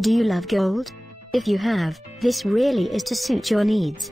Do you love gold? If you have, this really is to suit your needs.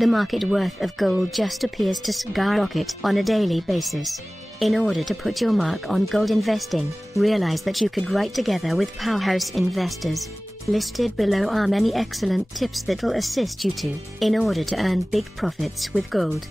The market worth of gold just appears to skyrocket on a daily basis. In order to put your mark on gold investing, realize that you could write together with powerhouse investors. Listed below are many excellent tips that'll assist you to, in order to earn big profits with gold.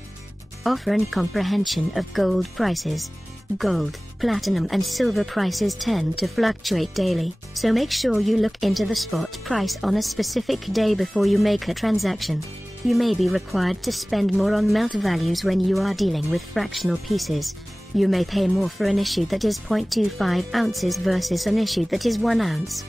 Offer and comprehension of gold prices. Gold, platinum and silver prices tend to fluctuate daily, so make sure you look into the spot price on a specific day before you make a transaction. You may be required to spend more on melt values when you are dealing with fractional pieces. You may pay more for an issue that is 0.25 ounces versus an issue that is 1 ounce.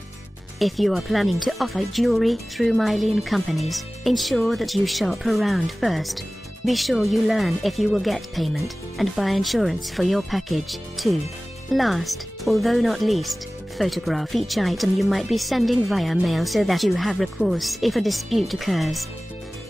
If you are planning to offer jewelry through mail-in companies, ensure that you shop around first. Be sure you learn if you will get payment, and buy insurance for your package, too. Last, although not least, photograph each item you might be sending via mail so that you have recourse if a dispute occurs.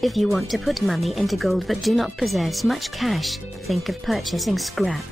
If you want to put money into gold but do not possess much cash, think of purchasing scrap.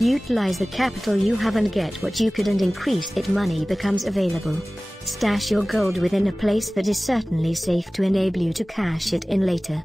Utilize the capital you have and get what you could and increase it money becomes available. Stash your gold within a place that is certainly safe to enable you to cash it in later.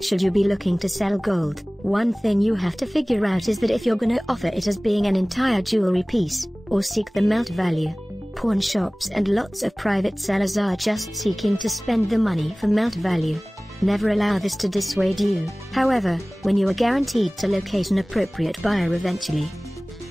Should you be looking to sell gold, one thing you have to figure out is that if you're gonna offer it as being an entire jewelry piece, or seek the melt value. Pawn shops and lots of private sellers are just seeking to spend the money for melt value. Never allow this to dissuade you, however, when you are guaranteed to locate an appropriate buyer eventually.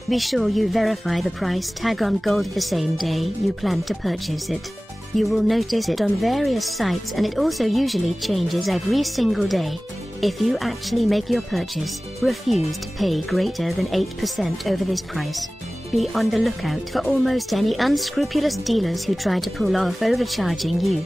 Be sure you verify the price tag on gold the same day you plan to purchase it. You will notice it on various sites and it also usually changes every single day. If you actually make your purchase, refuse to pay greater than 8% over this price. Be on the lookout for almost any unscrupulous dealers who try to pull off overcharging you.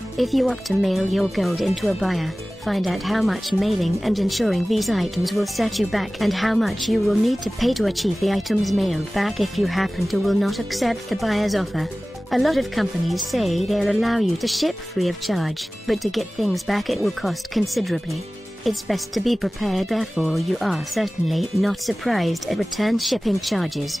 If you opt to mail your gold into a buyer, find out how much mailing and insuring these items will set you back and how much you will need to pay to achieve the items mailed back if you happen to will not accept the buyer's offer. A lot of companies say they'll allow you to ship free of charge, but to get things back it will cost considerably. It's best to be prepared therefore you are certainly not surprised at return shipping charges.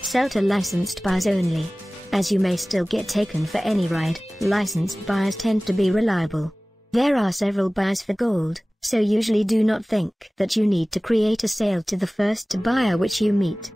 Sell to licensed buyers only as you may still get taken for any ride, licensed buyers tend to be reliable. There are several buyers for gold, so usually do not think that you need to create a sale to the first buyer which you meet.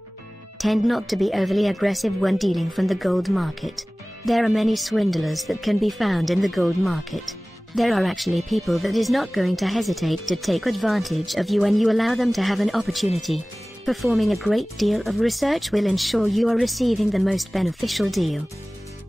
Tend not to be overly aggressive when dealing from the gold market. There are many swindlers that can be found in the gold market. There are actually people that is not going to hesitate to take advantage of you when you allow them to have an opportunity. Performing a great deal of research will ensure you are receiving the most beneficial deal.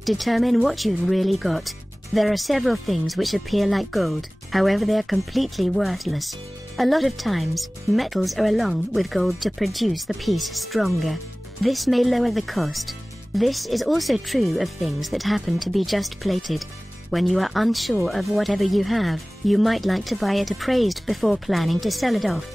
Determine what you've really got. There are several things which appear like gold, however they are completely worthless. A lot of times, metals are along with gold to produce the piece stronger. This may lower the cost. This is also true of things that happen to be just plated. When you are unsure of whatever you have, you might like to buy it appraised before planning to sell it off.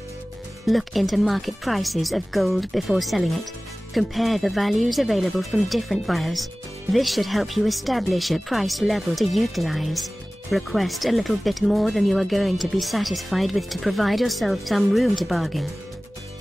Look into market prices of gold before selling it. Compare the values available from different buyers. This should help you establish a price level to utilize. Request a little bit more than you are going to be satisfied with to provide yourself some room to bargain.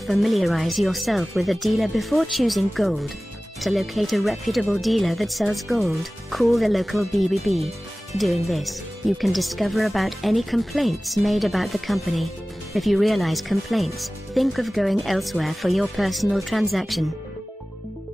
Familiarize yourself with a dealer before choosing gold. To locate a reputable dealer that sells gold, call the local BBB. Doing this, you can discover about any complaints made about the company, if you realize complaints, think of going elsewhere for your personal transaction.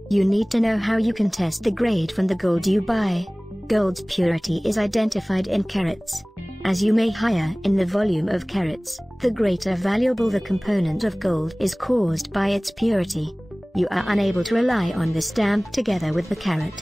You need to know how you can test the grade from the gold you buy. Gold's purity is identified in carats. As you may higher in the volume of carats, the greater valuable the component of gold is caused by its purity. You are unable to rely on the stamp together with the carat.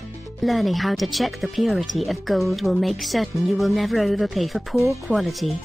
Learning how to check the purity of gold will make certain you will never overpay for poor quality.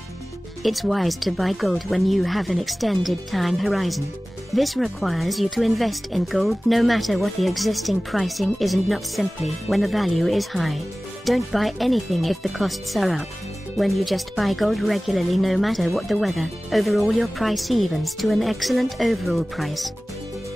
It's wise to buy gold when you have an extended time horizon. This requires you to invest in gold no matter what the existing pricing is and not simply when the value is high. Don't buy anything if the costs are up. When you just buy gold regularly no matter what the weather, overall your price evens to an excellent overall price.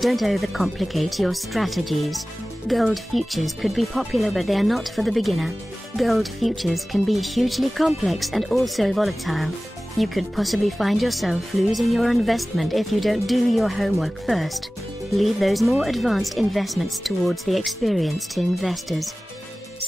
Don't overcomplicate your strategies. Gold futures could be popular but they are not for the beginner. Gold futures can be hugely complex and also volatile. You could possibly find yourself losing your investment if you don't do your homework first. Leave those more advanced investments towards the experienced investors.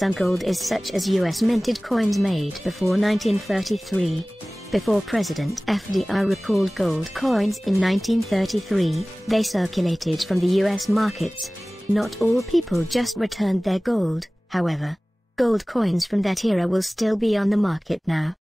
Some gold is such as US minted coins made before 1933. Before President FDR recalled gold coins in 1933, they circulated from the US markets. Not all people just returned their gold, however. Gold coins from that era will still be on the market now.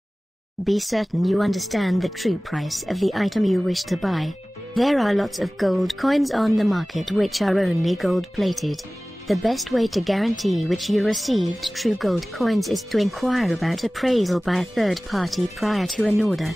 Be certain you understand the true price of the item you wish to buy. There are lots of gold coins on the market which are only gold plated. The best way to guarantee which you received true gold coins is to inquire about appraisal by a third party prior to an order.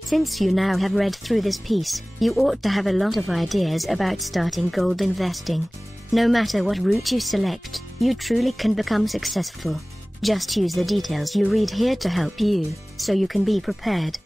Since you now have read through this piece, you ought to have a lot of ideas about starting gold investing. No matter what route you select, you truly can become successful. Just use the details you read here to help you, so you can be prepared.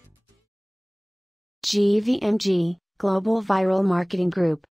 GVMG, Global Viral Marketing Group.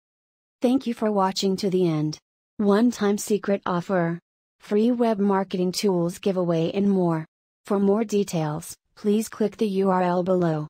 Thank you for watching to the end. One-time secret offer. Free web marketing tools giveaway and more. For more details, please click the URL below.